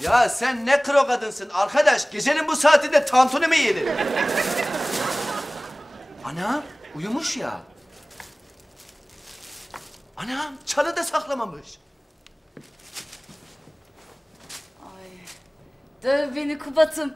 Ya sen ne kro kadınsın arkadaş. Gecenin bu saatinde tantuni mi yedin? Ana uyumuş ya. Anam çalı da saklamamış. Ay. Döv beni Kubat'ım.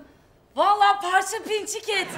Vallahi parça pinçik et.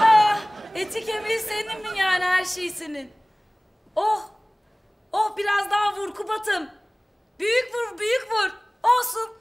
Ha, eti kemiği senin mi yani her şey senin? Oh. Oh biraz daha vur Kubat'ım. Büyük vur büyük vur. Olsun.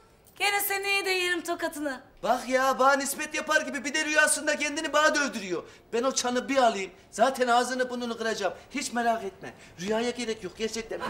Tokatını. Bak ya bana nispet yapar gibi bir de rüyasında kendini bana dövdürüyor. Ben o çanı bir alayım. Zaten ağzını burnunu kıracağım. Hiç merak etme. Rüyaya gerek yok gerçekten.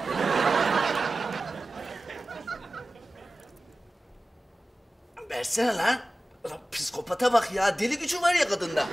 Versene lan. Ulan psikopata bak ya. Deli gücü var ya kadında.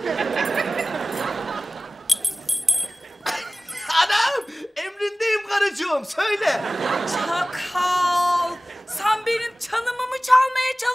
Anam! Emrindeyim karıcığım. Söyle. Çakal.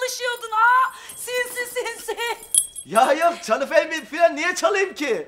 Çalışıyordun ha? Sinsi sinsi. Ya yok çalı falan filan niye çalayım ki?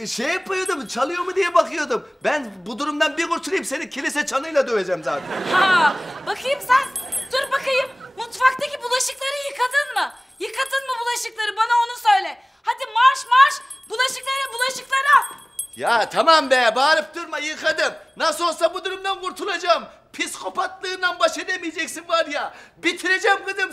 Ee, Şey yapıyordum, çalıyor mu diye bakıyordum. Ben bu durumdan bir kurtulayım, seni kilise çanıyla döveceğim zaten. Ha, bakayım sen. Dur bakayım. Mutfaktaki bulaşıkları yıkadın mı? Yıkadın mı bulaşıkları? Bana onu söyle. Hadi marş marş. Bulaşıklara bulaşıklara. Ya tamam be, bağırıp durma, yıkadım. Nasıl olsa bu durumdan kurtulacağım. Psikopatlığından baş edemeyeceksin var ya. Bitireceğim kızım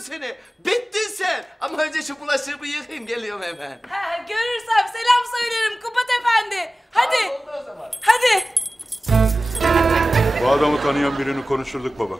seni. Bittin sen. Ama önce şu bulaşığımı yıkayayım, geliyorum hemen. Ha, görürsem selam söylerim Kubat Efendi. Hadi. Oldu o zaman. Hadi. Bu adamı tanıyan birini konuşturduk baba.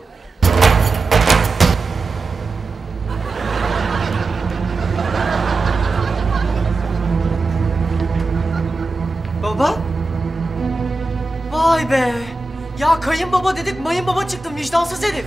Baba? Vay be! Ya kayınbaba dedik mayın baba çıktım vicdansız herif.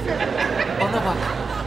Bana bak.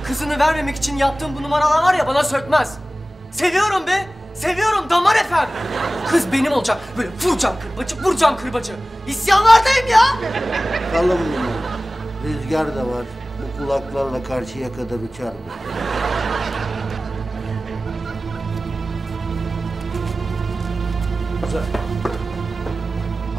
Kızını vermemek için yaptığım bu numaralar var ya bana sökmez. Seviyorum be. Seviyorum damar efem. Kız benim olacak. Böyle vuracağım kırbacı, vuracağım kırbacı. İsyanlardayım ya. Kalın bunu. Rüzgar da var. Bu kulaklarla karşıya kadar uçar mı?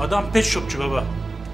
Adam pet shopçu baba.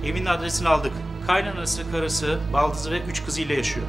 Evin adresini aldık. Kaynanası, karısı, baldızı ve üç kızıyla yaşıyor.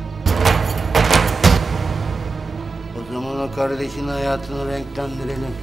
O zaman o kardeşin hayatını renklendirelim.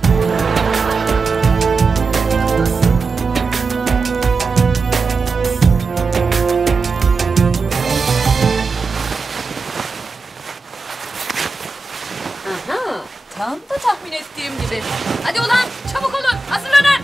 Tam da tahmin ettiğim gibi. Hadi ulan çabuk olun hazırlanın.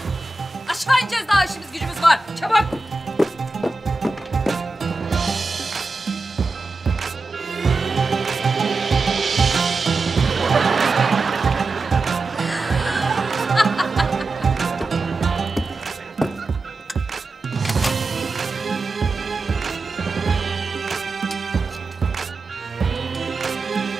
Aşağı ineceğiz daha işimiz gücümüz var. Çabuk.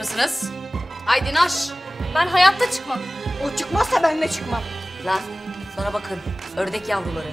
Mısınız? Haydi naş. Ben hayatta çıkmam. O çıkmazsa ben de çıkmam. Lan sana bakın ördek yavruları.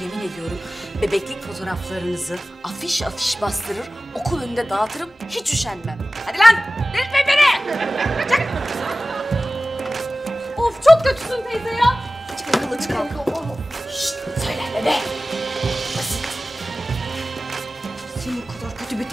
Yemin ediyorum bebeklik fotoğraflarınızı afiş afiş bastırır, okul önünde dağıtırım, hiç üşenmem. Hadi lan, delirtmeyin beni! Çık! Of çok kötüsün teyze ya. Çık akıllı çık. Şşt, söyle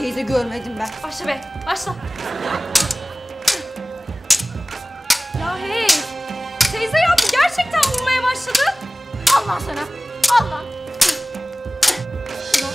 teyze görmedim ben. Başla be, başla. Ya hey, teyze ya bu gerçekten vurmaya başladı. Allah sana. Allah. Ulan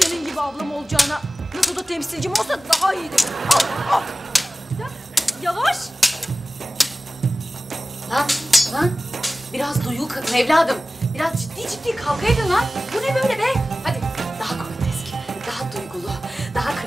senin gibi ablam olacağına nasıl da temsilcim olsa daha iyiydi. Al, al. Ya, yavaş. Lan, lan. Biraz duygu kadın evladım. Biraz ciddi ciddi kavga edin lan. Bu ne böyle be?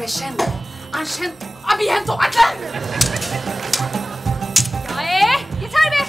Crescendo. Anşen, abiento, lan. Ya ee, yeter be.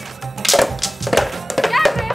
Gel be.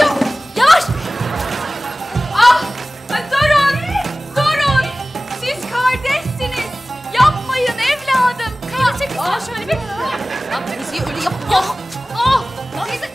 Yok, yavaş. Ah, durun, durun. Siz kardeşsiniz. Yapmayın evladım. Sen şöyle bir. Lan temizliği öyle yap. Ah, ah. Teyze.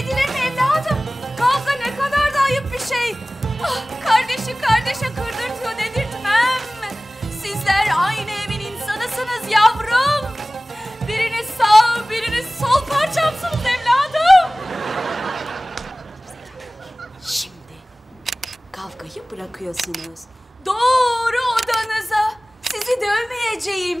Bırakıyorsunuz. Doğru odanıza. Sizi dövmeyeceğim.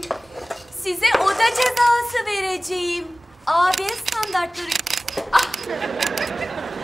Size oda cezası vereceğim. AB standartları...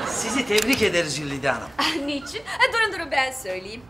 Sizi tebrik ederiz Jülide Hanım. Niçin? Ha, durun durun ben söyleyeyim.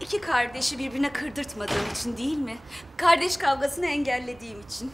İki kardeşi birbirine kırdırtmadığım için değil mi? Kardeş kavgasını engellediğim için.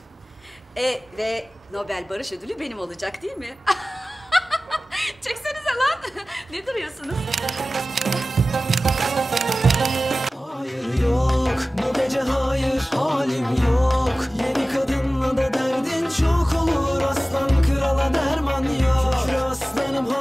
E ve Nobel Barış Ödülü benim olacak değil mi? Çeksenize lan. ne duruyorsunuz?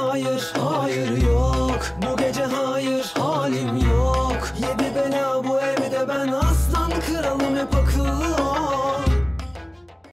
hayır hayır yok. Bu gece hayır halim yok. Yedi bela bu evde ben aslan kralım. Hep akıllı